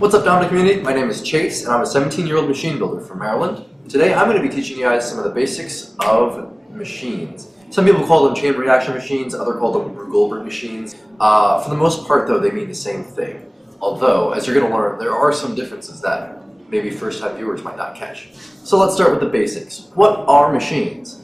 What's up, Domino community? My name is Chase, and I'm a 17-year-old machine builder from Maryland. Today, I'm going to be teaching you guys some of the basics of machines. Some people call them chain reaction machines, others call them Rube-Goldberg machines. Uh, for the most part, though, they mean the same thing. Although, as you're going to learn, there are some differences that maybe first-time viewers might not catch. So let's start with the basics. What are machines?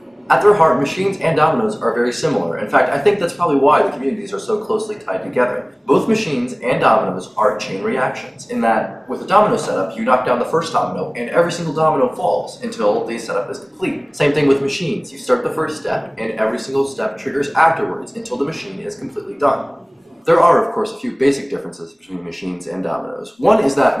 At their heart, machines and dominoes are very similar. In fact, I think that's probably why the communities are so closely tied together. Both machines and dominoes are chain reactions, in that with a domino setup, you knock down the first domino and every single domino falls until the setup is complete. Same thing with machines. You start the first step and every single step triggers afterwards until the machine is completely done. There are, of course, a few basic differences between machines and dominoes. One is that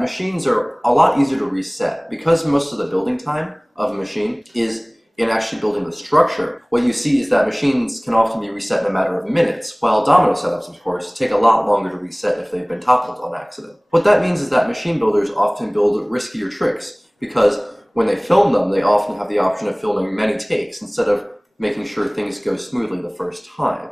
machines are a lot easier to reset because most of the building time of a machine is in actually building the structure, what you see is that machines can often be reset in a matter of minutes, while domino setups, of course, take a lot longer to reset if they've been toppled on accident. What that means is that machine builders often build riskier tricks, because when they film them, they often have the option of filming many takes instead of making sure things go smoothly the first time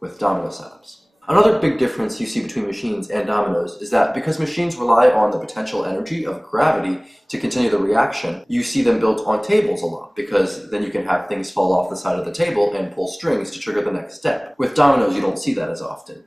with domino setups. Another big difference you see between machines and dominoes is that because machines rely on the potential energy of gravity to continue the reaction, you see them built on tables a lot because then you can have things fall off the side of the table and pull strings to trigger the next step. With dominoes, you don't see that as often.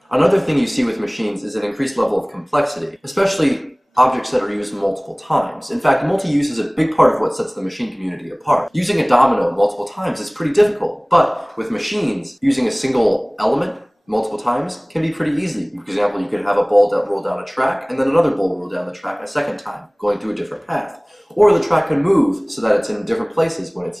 Another thing you see with machines is an increased level of complexity, especially objects that are used multiple times. In fact, multi-use is a big part of what sets the machine community apart. Using a domino multiple times is pretty difficult, but with machines, using a single element multiple times can be pretty easy. For example, you could have a ball that roll down a track and then another ball roll down the track a second time, going through a different path. Or the track can move so that it's in different places when it's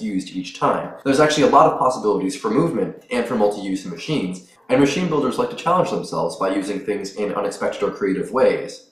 used each time. There's actually a lot of possibilities for movement and for multi-use machines, and machine builders like to challenge themselves by using things in unexpected or creative ways.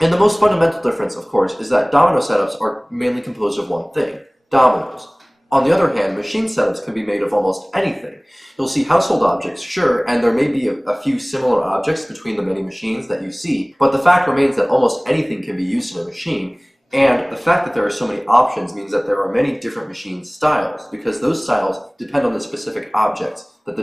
And the most fundamental difference, of course, is that domino setups are mainly composed of one thing, dominoes. On the other hand, machine setups can be made of almost anything. You'll see household objects, sure, and there may be a, a, few similar objects between the many machines that you see, but the fact remains that almost anything can be used in a machine, and the fact that there are so many options means that there are many different machine styles, because those styles depend on the specific objects that the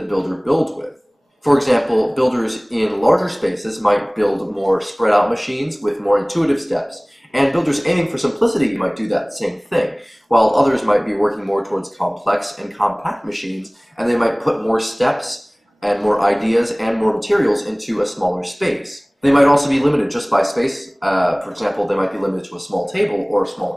builder builds with. For example, builders in larger spaces might build more spread out machines with more intuitive steps, and builders aiming for simplicity might do that same thing, while others might be working more towards complex and compact machines, and they might put more steps and more ideas and more materials into a smaller space. They might also be limited just by space. Uh, for example, they might be limited to a small table or a small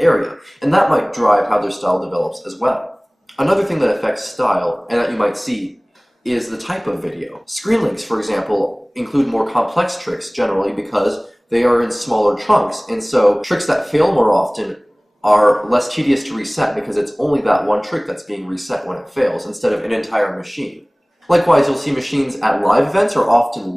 area, and that might drive how their style develops as well. Another thing that affects style, and that you might see, is the type of video. Screen links, for example, include more complex tricks generally because they are in smaller chunks. And so tricks that fail more often are less tedious to reset because it's only that one trick that's being reset when it fails instead of an entire machine. Likewise, you'll see machines at live events are often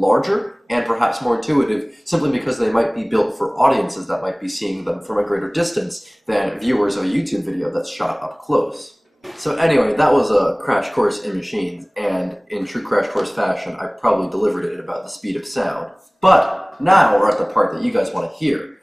larger and perhaps more intuitive simply because they might be built for audiences that might be seeing them from a greater distance than viewers of a YouTube video that's shot up close. So anyway, that was a crash course in machines, and in true crash course fashion, I probably delivered it at about the speed of sound. But now we're at the part that you guys want to hear,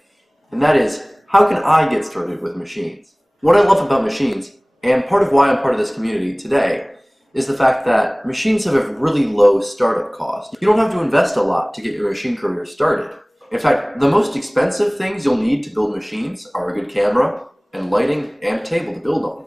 and that is, how can I get started with machines? What I love about machines, and part of why I'm part of this community today, is the fact that machines have a really low startup cost. You don't have to invest a lot to get your machine career started. In fact, the most expensive things you'll need to build machines are a good camera, and lighting, and table to build on.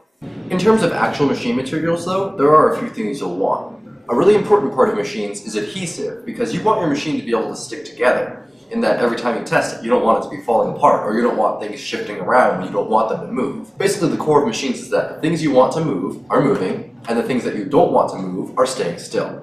In terms of actual machine materials though, there are a few things you'll want. A really important part of machines is adhesive, because you want your machine to be able to stick together, in that every time you test it, you don't want it to be falling apart, or you don't want things shifting around you don't want them to move. Basically, the core of machines is that the things you want to move are moving, and the things that you don't want to move are staying still.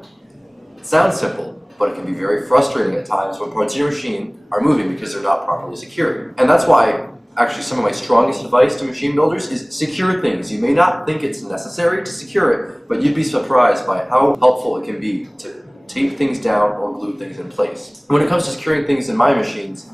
It sounds simple, but it can be very frustrating at times when parts of your machine are moving because they're not properly secured. And that's why actually some of my strongest advice to machine builders is secure things. You may not think it's necessary to secure it, but you'd be surprised by how helpful it can be to tape things down or glue things in place. When it comes to securing things in my machines,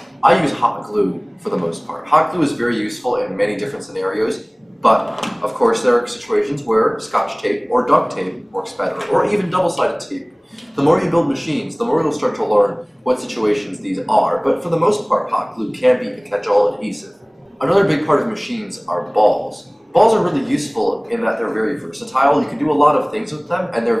I use hot glue for the most part. Hot glue is very useful in many different scenarios, but of course there are situations where scotch tape or duct tape works better, or even double-sided tape. The more you build machines, the more you'll start to learn what situations these are, but for the most part, hot glue can be a catch-all adhesive. Another big part of machines are balls. Balls are really useful in that they're very versatile. You can do a lot of things with them, and they're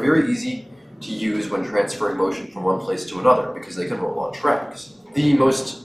very easy to use when transferring motion from one place to another because they can roll on tracks. The most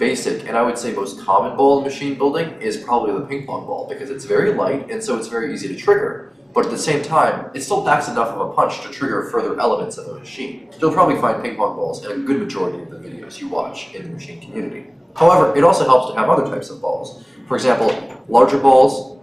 basic and I would say most common ball in machine building is probably the ping pong ball because it's very light and so it's very easy to trigger. But at the same time, it still packs enough of a punch to trigger further elements of the machine. You'll probably find ping pong balls in a good majority of the videos you watch in the machine community. However, it also helps to have other types of balls. For example, larger balls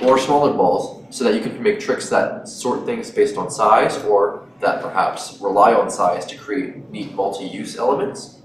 or smaller balls so that you can make tricks that sort things based on size or that perhaps rely on size to create neat multi-use elements.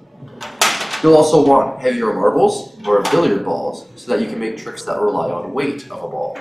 You'll also want heavier marbles or billiard balls so that you can make tricks that rely on weight of a ball.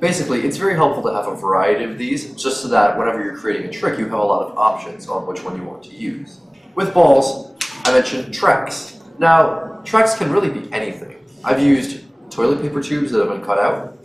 Basically, it's very helpful to have a variety of these just so that whenever you're creating a trick, you have a lot of options on which one you want to use. With balls, I mentioned tracks. Now, tracks can really be anything. I've used toilet paper tubes that have been cut out,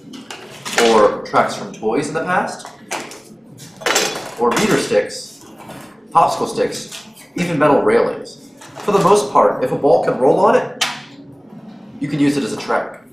or tracks from toys in the past, or meter sticks, popsicle sticks, even metal railings. For the most part, if a ball can roll on it, you can use it as a track.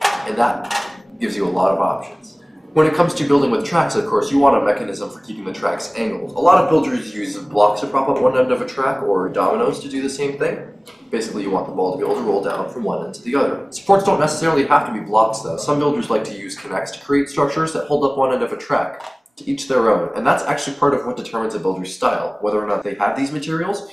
And that gives you a lot of options. When it comes to building with tracks, of course, you want a mechanism for keeping the tracks angled. A lot of builders use blocks to prop up one end of a track or dominoes to do the same thing. Basically, you want the ball to be able to roll down from one end to the other. Supports don't necessarily have to be blocks though. Some builders like to use K'NEX to create structures that hold up one end of a track. To each their own, and that's actually part of what determines a builder's style, whether or not they have these materials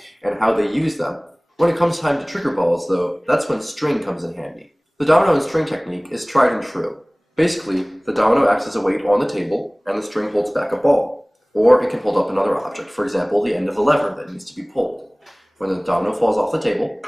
and how they use them. When it comes time to trigger balls though, that's when string comes in handy. The domino and string technique is tried and true. Basically, the domino acts as a weight on the table, and the string holds back a ball. Or it can hold up another object, for example, the end of a lever that needs to be pulled. When the domino falls off the table,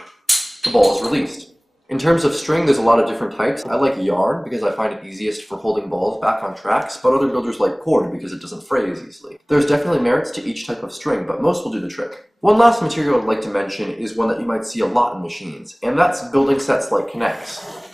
the ball is released. In terms of string, there's a lot of different types. I like yarn because I find it easiest for holding balls back on tracks, but other builders like cord because it doesn't fray as easily. There's definitely merits to each type of string, but most will do the trick. One last material I'd like to mention is one that you might see a lot in machines, and that's building sets like K'NEX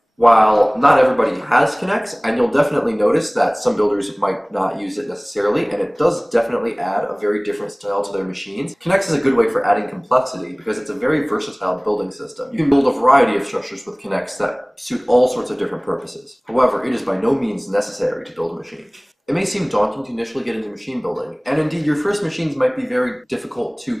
while not everybody has K'NEX, and you'll definitely notice that some builders might not use it necessarily, and it does definitely add a very different style to their machines. K'NEX is a good way for adding complexity because it's a very versatile building system. You can build a variety of structures with K'NEX that suit all sorts of different purposes. However, it is by no means necessary to build a machine. It may seem daunting to initially get into machine building, and indeed your first machines might be very difficult to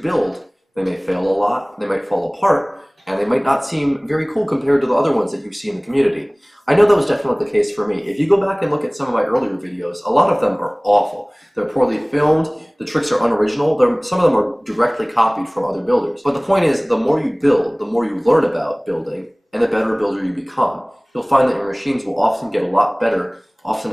build. They may fail a lot, they might fall apart, and they might not seem very cool compared to the other ones that you see in the community. I know that was definitely the case for me. If you go back and look at some of my earlier videos, a lot of them are awful. They're poorly filmed, the tricks are unoriginal, They're, some of them are directly copied from other builders. But the point is, the more you build, the more you learn about building, and the better builder you become. You'll find that your machines will often get a lot better often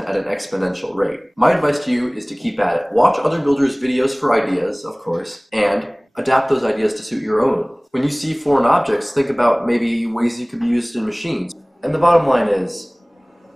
at an exponential rate. My advice to you is to keep at it. Watch other builders' videos for ideas, of course, and adapt those ideas to suit your own. When you see foreign objects, think about maybe ways you could be used in machines. And the bottom line is,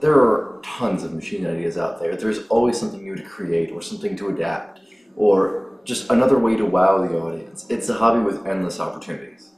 there are tons of machine ideas out there. There's always something new to create or something to adapt or just another way to wow the audience. It's a hobby with endless opportunities.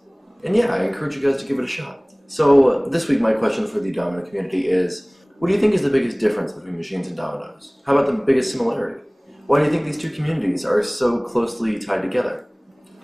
And yeah, I encourage you guys to give it a shot. So this week my question for the domino community is, what do you think is the biggest difference between machines and dominoes? How about the biggest similarity? Why do you think these two communities are so closely tied together?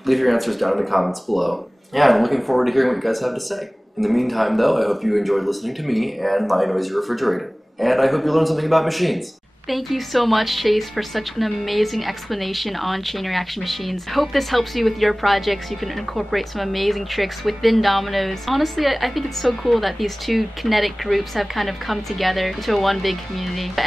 Leave your answers down in the comments below. Yeah, I'm looking forward to hearing what you guys have to say. In the meantime, though, I hope you enjoyed listening to me and my noisy refrigerator. And I hope you learned something about machines. Thank you so much, Chase, for such an amazing explanation on chain reaction machines. I hope this helps you with your projects. You can incorporate some amazing tricks within Dominoes. Honestly, I, think it's so cool that these two kinetic groups have kind of come together into one big community. But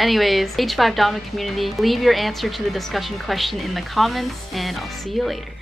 anyways, H5 Domino community, leave your answer to the discussion question in the comments, and I'll see you later.